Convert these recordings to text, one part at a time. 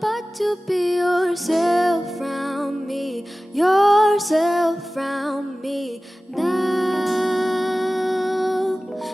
but to be yourself from me, yourself from me now.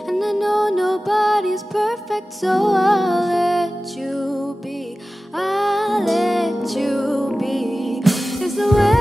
And I know nobody's perfect, so I'll let you be. I'll let you be. It's the way.